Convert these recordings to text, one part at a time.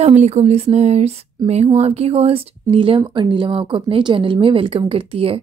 अस्सलाम वालेकुम लिसनर्स मैं हूँ आपकी होस्ट नीलम और नीलम आपको अपने चैनल में वेलकम करती है।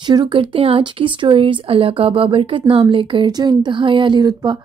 शुरू करते हैं आज की स्टोरीज़ अल्लाह का बाबरकत नाम लेकर, जो इंतहाई आली रुतबा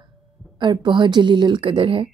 और बहुत जलील कदर है।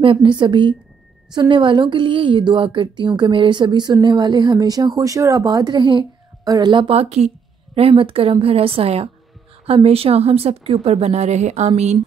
मैं अपने सभी सुनने वालों के लिए ये दुआ करती हूँ कि मेरे सभी सुनने वाले हमेशा खुश और आबाद रहें और अल्लाह पाक की रहमत करम भरा साया हमेशा हम सब के ऊपर बना रहे। आमीन।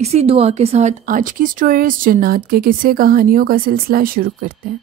इसी दुआ के साथ आज की स्टोरीज जन्नात के किस्से कहानियों का सिलसिला शुरू करते हैं।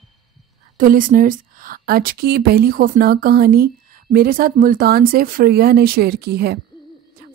तो लिसनर्स आज की पहली खौफनाक कहानी मेरे साथ मुल्तान से फरिया ने शेयर की है।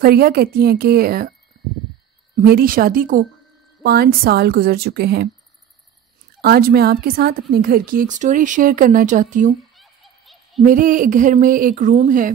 फरिया कहती हैं कि मेरी शादी को पाँच साल गुजर चुके हैं। आज मैं आपके साथ अपने घर की एक स्टोरी शेयर करना चाहती हूँ। मेरे घर में एक रूम है।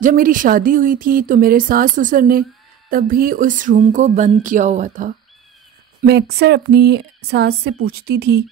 जब मेरी शादी हुई थी तो मेरे सास ससुर ने तब भी उस रूम को बंद किया हुआ था। मैं अक्सर अपनी सास से पूछती थी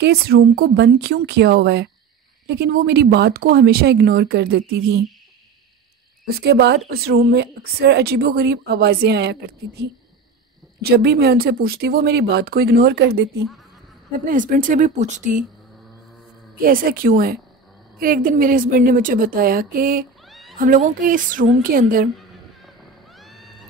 कि इस रूम को बंद क्यों किया हुआ है, लेकिन वो मेरी बात को हमेशा इग्नोर कर देती थी। उसके बाद उस रूम में अक्सर अजीबो गरीब आवाज़ें आया करती थी। जब भी मैं उनसे पूछती, वो मेरी बात को इग्नोर कर देती। मैं अपने हस्बैंड से भी पूछती कि ऐसा क्यों है? फिर एक दिन मेरे हस्बैंड ने मुझे बताया कि हम लोगों के इस रूम के अंदर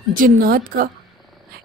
जिन्नात का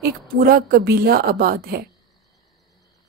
एक पूरा कबीला आबाद है।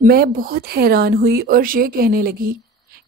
मैं बहुत हैरान हुई और ये कहने लगी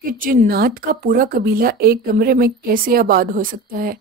कि जिन्नात का पूरा कबीला एक कमरे में कैसे आबाद हो सकता है?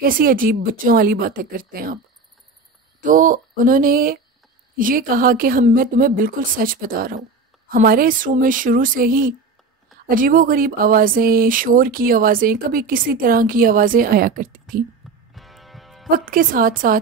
कैसी अजीब बच्चों वाली बातें करते हैं आप। तो उन्होंने ये कहा कि हम, मैं तुम्हें बिल्कुल सच बता रहा हूँ। हमारे इस रूम में शुरू से ही अजीबो गरीब आवाज़ें, शोर की आवाज़ें, कभी किसी तरह की आवाज़ें आया करती थी। वक्त के साथ साथ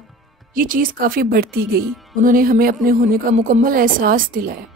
ये चीज़ काफ़ी बढ़ती गई। उन्होंने हमें अपने होने का मुकम्मल एहसास दिलाया।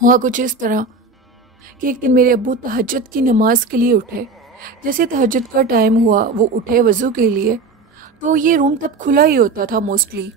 हुआ कुछ इस तरह कि एक दिन मेरे अबू तहजद की नमाज़ के लिए उठे। जैसे तहजद का टाइम हुआ, वो उठे वज़ू के लिए तो ये रूम तब खुला ही होता था मोस्टली।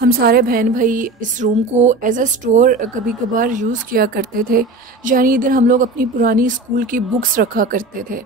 हम सारे बहन भाई इस रूम को एज अ स्टोर कभी कभार यूज़ किया करते थे, यानी इधर हम लोग अपनी पुरानी स्कूल की बुक्स रखा करते थे।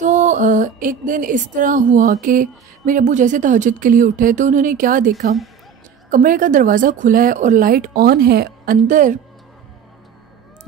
तो एक दिन इस तरह हुआ कि मेरे अबू जैसे तहजद के लिए उठे तो उन्होंने क्या देखा? कमरे का दरवाज़ा खुला है और लाइट ऑन है। अंदर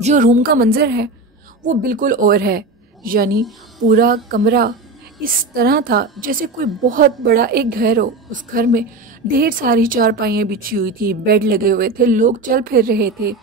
जो रूम का मंज़र है, वो बिल्कुल और है। यानी पूरा कमरा इस तरह था जैसे कोई बहुत बड़ा एक घर हो। उस घर में ढेर सारी चारपाइयाँ बिछी हुई थी, बेड लगे हुए थे, लोग चल फिर रहे थे।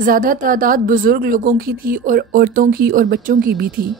ज़्यादा तादाद बुज़ुर्ग लोगों की थी और औरतों की और बच्चों की भी थी।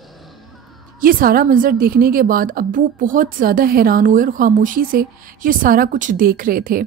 ये सारा मंज़र देखने के बाद अब्बू बहुत ज़्यादा हैरान हुए और ख़ामोशी से ये सारा कुछ देख रहे थे।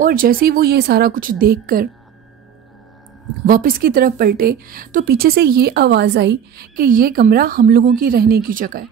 और जैसे ही वो ये सारा कुछ देख कर वापस की तरफ़ पलटे तो पीछे से ये आवाज़ आई कि ये कमरा हम लोगों की रहने की जगह है।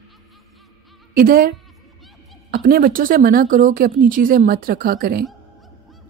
इधर अपने बच्चों से मना करो कि अपनी चीज़ें मत रखा करें।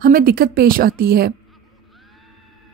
हमें दिक्कत पेश आती है।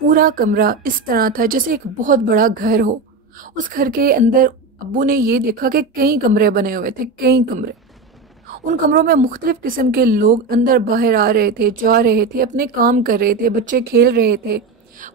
पूरा कमरा इस तरह था जैसे एक बहुत बड़ा घर हो। उस घर के अंदर अब्बू ने ये देखा कि कई कमरे बने हुए थे, कई कमरे। उन कमरों में मुख्तलिफ़ किस्म के लोग अंदर बाहर आ रहे थे, जा रहे थे, अपने काम कर रहे थे, बच्चे खेल रहे थे,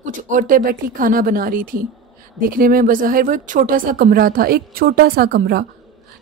कुछ औरतें बैठी खाना बना रही थी। देखने में बज़ाहिर वो एक छोटा सा कमरा था, एक छोटा सा कमरा,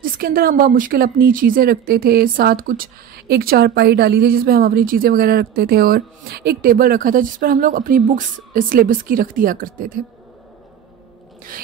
जिसके अंदर हम मुश्किल अपनी चीज़ें रखते थे, साथ कुछ एक चारपाई डाली थी जिसमें हम अपनी चीज़ें वगैरह रखते थे और एक टेबल रखा था जिस पर हम लोग अपनी बुक्स, सिलेबस की रख दिया करते थे।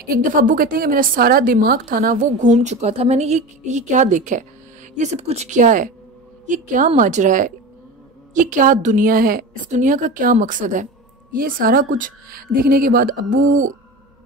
एक दफ़ा अबू कहते हैं कि मेरा सारा दिमाग था ना वो घूम चुका था। मैंने ये ये क्या देखा है? ये सब कुछ क्या है? ये क्या माजरा है? ये क्या दुनिया है? इस दुनिया का क्या मकसद है? ये सारा कुछ देखने के बाद अबू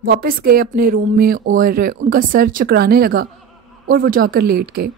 वापस गए अपने रूम में और उनका सर चकराने लगा और वो जाकर लेट गए।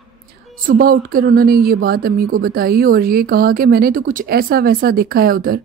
सुबह उठकर उन्होंने ये बात अम्मी को बताई और ये कहा कि मैंने तो कुछ ऐसा वैसा देखा है उधर।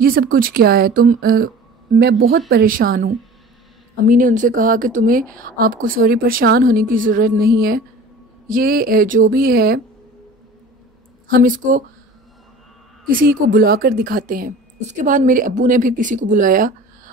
ये सब कुछ क्या है? तुम आ, मैं बहुत परेशान हूँ। अम्मी ने उनसे कहा कि तुम्हें आपको सॉरी परेशान होने की ज़रूरत नहीं है। ये जो भी है, हम इसको किसी को बुला कर दिखाते हैं। उसके बाद मेरे अबू ने फिर किसी को बुलाया।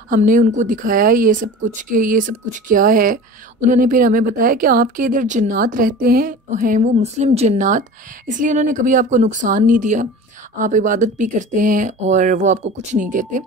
हमने उनको दिखाया, ये सब कुछ के, ये सब कुछ क्या है? उन्होंने फिर हमें बताया कि आपके इधर जन्नात रहते हैं हैं वो मुस्लिम जन्नात, इसलिए उन्होंने कभी आपको नुकसान नहीं दिया। आप इबादत भी करते हैं और वो आपको कुछ नहीं कहते।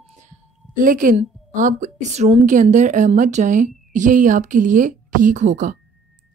लेकिन आप इस रूम के अंदर मत जाएँ। यही आपके लिए ठीक होगा।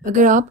अगर आप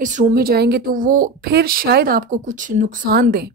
इस रूम में जाएँगे तो वो फिर शायद आपको कुछ नुकसान दें।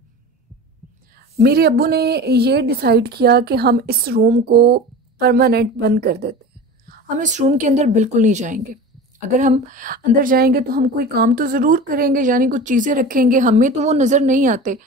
मेरे अबू ने ये डिसाइड किया कि हम इस रूम को परमानेंट बंद कर देते हैं। हम इस रूम के अंदर बिल्कुल नहीं जाएँगे। अगर हम अंदर जाएँगे तो हम कोई काम तो ज़रूर करेंगे, यानी कुछ चीज़ें रखेंगे। हमें तो वो नज़र नहीं आते।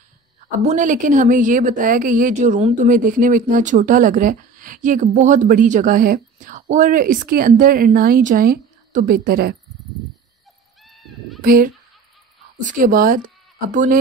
अबू ने लेकिन हमें ये बताया कि ये जो रूम तुम्हें देखने में इतना छोटा लग रहा है ये एक बहुत बड़ी जगह है और इसके अंदर ना ही जाएँ तो बेहतर है। फिर उसके बाद अबू ने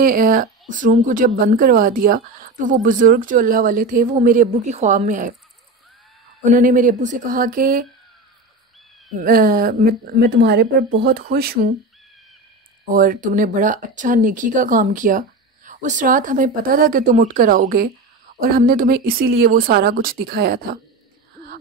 उस रूम को जब बंद करवा दिया तो वो बुज़ुर्ग जो अल्लाह वाले थे, वो मेरे अबू की ख्वाब में आए। उन्होंने मेरे अबू से कहा कि मैं मैं तुम्हारे पर बहुत खुश हूँ और तुमने बड़ा अच्छा नेकी का काम किया। उस रात हमें पता था कि तुम उठ कर आओगे और हमने तुम्हें इसीलिए वो सारा कुछ दिखाया था।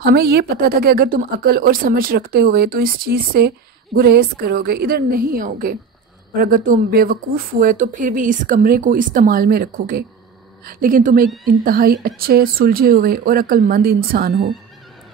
हमें ये पता था कि अगर तुम अकल और समझ रखते हुए तो इस चीज़ से गुरेज करोगे, इधर नहीं आओगे। और अगर तुम बेवकूफ़ हुए तो फिर भी इस कमरे को इस्तेमाल में रखोगे। लेकिन तुम एक इंतहाई अच्छे, सुलझे हुए और अक्लमंद इंसान हो।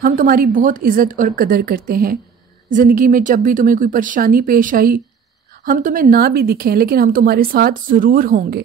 हम तुम्हारी बहुत इज़्ज़त और कदर करते हैं। ज़िंदगी में जब भी तुम्हें कोई परेशानी पेश आई, हम तुम्हें ना भी दिखें, लेकिन हम तुम्हारे साथ ज़रूर होंगे।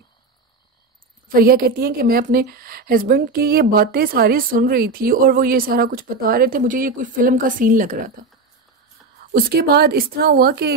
फरिया कहती हैं कि मैं अपने हस्बैंड की ये बातें सारी सुन रही थी और वो ये सारा कुछ बता रहे थे, मुझे ये कोई फ़िल्म का सीन लग रहा था। उसके बाद इस तरह हुआ कि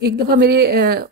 एक दफ़ा मेरे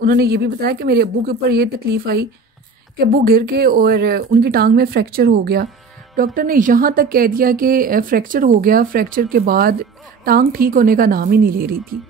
उन्होंने ये भी बताया कि मेरे अब्बू के ऊपर ये तकलीफ़ आई कि अबू गिर के और उनकी टांग में फ्रैक्चर हो गया। डॉक्टर ने यहाँ तक कह दिया कि फ्रैक्चर हो गया। फ्रैक्चर के बाद टांग ठीक होने का नाम ही नहीं ले रही थी।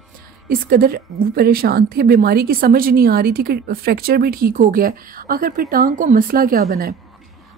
इस कदर वो परेशान थे, बीमारी की समझ नहीं आ रही थी कि फ्रैक्चर भी ठीक हो गया है। आखिर फिर टांग को मसला क्या बना है?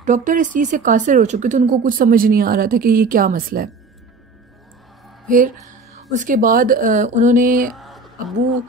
डॉक्टर इस चीज़ से कासिर हो चुके थे, उनको कुछ समझ नहीं आ रहा था कि ये क्या मसला है। फिर उसके बाद उन्होंने अबू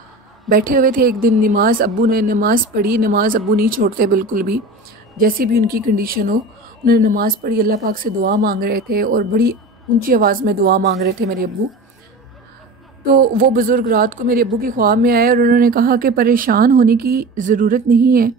बैठे हुए थे एक दिन नमाज़, अबू ने नमाज़ पढ़ी, नमाज़ अबू नहीं छोड़ते बिल्कुल भी, जैसी भी उनकी कंडीशन हो। उन्होंने नमाज़ पढ़ी, अल्लाह पाक से दुआ मांग रहे थे और बड़ी ऊँची आवाज़ में दुआ मांग रहे थे मेरे अबू। तो वो बुज़ुर्ग रात को मेरे अबू की ख्वाब में आए और उन्होंने कहा कि परेशान होने की ज़रूरत नहीं है।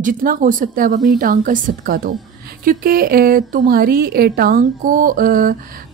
जितना हो सकता है अब अपनी टांग का सदका दो। क्योंकि तुम्हारी टांग को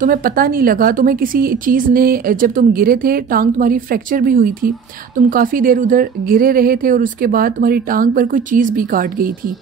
तुम्हें पता नहीं लगा, तुम्हें किसी चीज़ ने, जब तुम गिरे थे, टांग तुम्हारी फ्रैक्चर भी हुई थी। तुम काफ़ी देर उधर गिरे रहे थे और उसके बाद तुम्हारी टांग पर कोई चीज़ भी काट गई थी।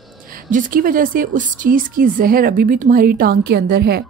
जिसकी वजह से उस चीज़ की जहर अभी भी तुम्हारी टांग के अंदर है।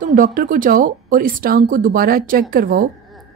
तुम डॉक्टर को जाओ और इस टांग को दोबारा चेक करवाओ।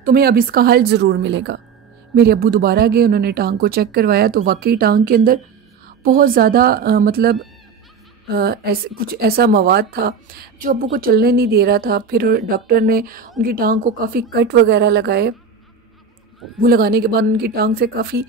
तुम्हें अब इसका हल ज़रूर मिलेगा। मेरे अबू दोबारा गए, उन्होंने टांग को चेक करवाया तो वाकई टांग के अंदर बहुत ज़्यादा मतलब ऐसे, कुछ ऐसा मवाद था जो अबू को चलने नहीं दे रहा था। फिर डॉक्टर ने उनकी टांग को काफ़ी कट वगैरह लगाए। वो लगाने के बाद उनकी टांग से काफ़ी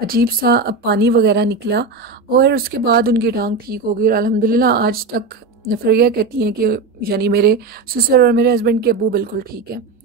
अजीब सा पानी वगैरह निकला और उसके बाद उनकी टांग ठीक हो गई। और अलहमदिल्ला आज तक नफरिया कहती हैं कि, यानी मेरे ससुर और मेरे हस्बैंड के अबू बिल्कुल ठीक है।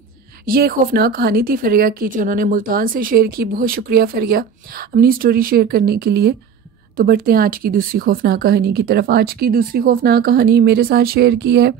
ये खौफनाक कहानी थी फरिया की, जो उन्होंने मुल्तान से शेयर की, बहुत शुक्रिया फरिया, अपनी स्टोरी शेयर करने के लिए। तो बढ़ते हैं आज की दूसरी खौफनाक कहानी की तरफ़। आज की दूसरी खौफनाक कहानी मेरे साथ शेयर की है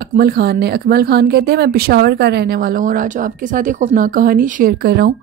अकमल ख़ान ने। अकमल ख़ान कहते हैं, मैं पिशावर का रहने वाला हूँ और आज आपके साथ एक खौफनाक कहानी शेयर कर रहा हूँ।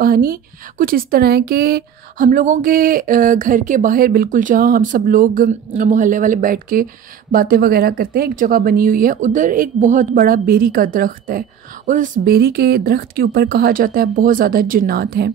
कहानी कुछ इस तरह है कि हम लोगों के घर के बाहर बिल्कुल जहाँ हम सब लोग मोहल्ले वाले बैठ के बातें वगैरह करते हैं, एक जगह बनी हुई है। उधर एक बहुत बड़ा बेरी का दरख्त है और उस बेरी के दरख्त के ऊपर कहा जाता है बहुत ज़्यादा जन्नात हैं।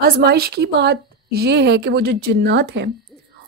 आजमाइश की बात यह है कि वो जो जिन्नात हैं,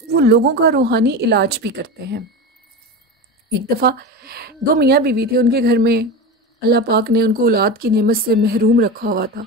वो लोगों का रूहानी इलाज भी करते हैं। एक दफ़ा दो मियाँ बीवी थे उनके घर में, अल्लाह पाक ने उनको औलाद की नेमत से महरूम रखा हुआ था।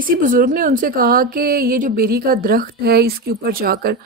किसी बुज़ुर्ग ने उनसे कहा कि ये जो बेरी का दरख्त है, इसके ऊपर जाकर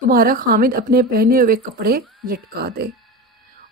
तुम्हारा खामिद अपने पहने हुए कपड़े लटका दे।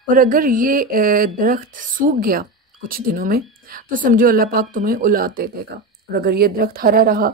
और अगर ये दरख्त सूख गया कुछ दिनों में तो समझो अल्लाह पाक तुम्हें औलाद दे देगा। और अगर ये दरख्त हरा रहा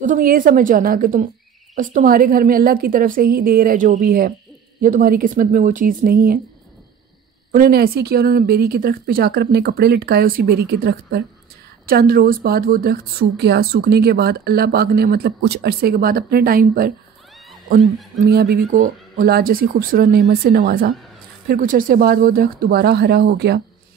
तो तुम ये समझ जाना कि तुम, बस तुम्हारे घर में अल्लाह की तरफ़ से ही देर है जो भी है जो तुम्हारी किस्मत में वो चीज़ नहीं है। उन्होंने ऐसे ही किया, उन्होंने बेरी के दरख्त पर जाकर अपने कपड़े लटकाए उसी बेरी के दरख्त पर। चंद रोज़ बाद वो दरख्त सूख गया। सूखने के बाद अल्लाह पाक ने मतलब कुछ अरसे के बाद अपने टाइम पर उन मियाँ बीवी को औलाद जैसी खूबसूरत नमत से नवाजा। फिर कुछ अरसे बाद वो दरख्त दोबारा हरा हो गया।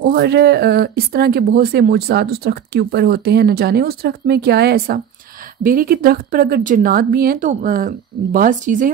और इस तरह के बहुत से मुजजात उस दरख्त के ऊपर होते हैं। न जाने उस दरख्त में क्या है ऐसा। बेरी के दरख्त पर अगर जन्नात भी हैं तो बाज़ चीज़ें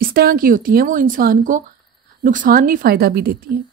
इस तरह की होती हैं। वो इंसान को नुकसान नहीं, फ़ायदा भी देती हैं।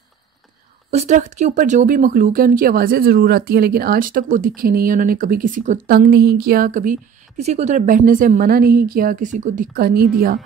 उस दरख्त के ऊपर जो भी मखलूक है, उनकी आवाज़ें ज़रूर आती हैं, लेकिन आज तक वो दिखे नहीं हैं। उन्होंने कभी किसी को तंग नहीं किया, कभी किसी को उधर बैठने से मना नहीं किया, किसी को धिक्का नहीं दिया।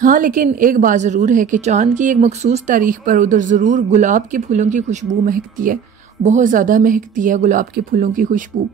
हाँ लेकिन एक बात ज़रूर है कि चाँद की एक मखसूस तारीख पर उधर ज़रूर गुलाब के फूलों की खुशबू महकती है। बहुत ज़्यादा महकती है गुलाब के फूलों की खुशबू।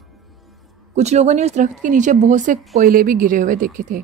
कुछ लोगों ने उस दरख्त के नीचे बहुत से कोयले भी गिरे हुए देखे थे।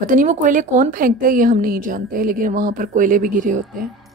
पता नहीं वो कोयले कौन फेंकता है, ये हम नहीं जानते, लेकिन वहाँ पर कोयले भी गिरे होते हैं।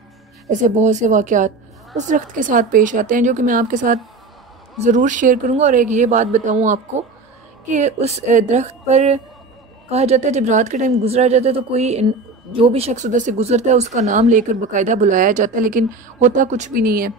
ऐसे बहुत से वाक़ात उस दरख्त के साथ पेश आते हैं जो कि मैं आपके साथ ज़रूर शेयर करूँगा और एक ये बात बताऊँ आपको कि उस दरख्त पर कहा जाता है, जब रात के टाइम गुजरा जाता है तो कोई जो भी शख्स उधर से गुजरता है, उसका नाम लेकर बाकायदा बुलाया जाता है, लेकिन होता कुछ भी नहीं है।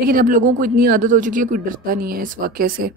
लेकिन अब लोगों को इतनी आदत हो चुकी है, कोई डरता नहीं है इस वाक़े से।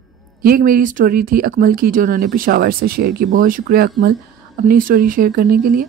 ये एक मेरी स्टोरी थी अकमल की, जो उन्होंने पिशावर से शेयर की। बहुत शुक्रिया अकमल अपनी स्टोरी शेयर करने के लिए।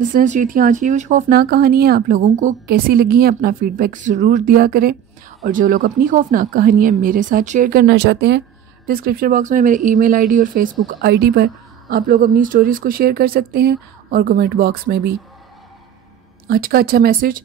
लिसनर्स ये थी आज की कुछ खौफनाक कहानी है। आप लोगों को कैसी लगी है? अपना फीडबैक ज़रूर दिया करें। और जो लोग अपनी खौफनाक कहानियाँ मेरे साथ शेयर करना चाहते हैं डिस्क्रिप्शन बॉक्स में मेरे ईमेल आईडी और फेसबुक आईडी पर आप लोग अपनी स्टोरीज़ को शेयर कर सकते हैं और कमेंट बॉक्स में भी। आज का अच्छा मैसेज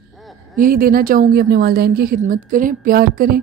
यही देना चाहूँगी अपने वालदेन की खिदमत करें, प्यार करें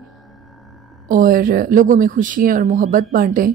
और लोगों में खुशियाँ और मोहब्बत बांटें।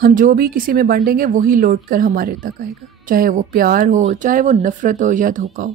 हम जो भी किसी में बांटेंगे, वही लौट कर हमारे तक आएगा। चाहे वो प्यार हो, चाहे वो नफ़रत हो या धोखा हो।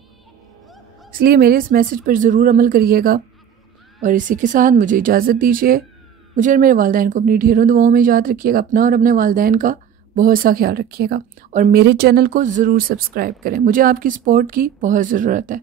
इसलिए मेरे इस मैसेज पर ज़रूर अमल करिएगा और इसी के साथ मुझे इजाज़त दीजिए। मुझे और मेरे वालदेन को अपनी ढेरों दुआओं में याद रखिएगा, अपना और अपने वालदेन का बहुत सा ख्याल रखिएगा। और मेरे चैनल को ज़रूर सब्सक्राइब करें। मुझे आपकी सपोर्ट की बहुत ज़रूरत है।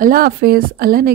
अल्लाह हाफिज़, अल्लाह ने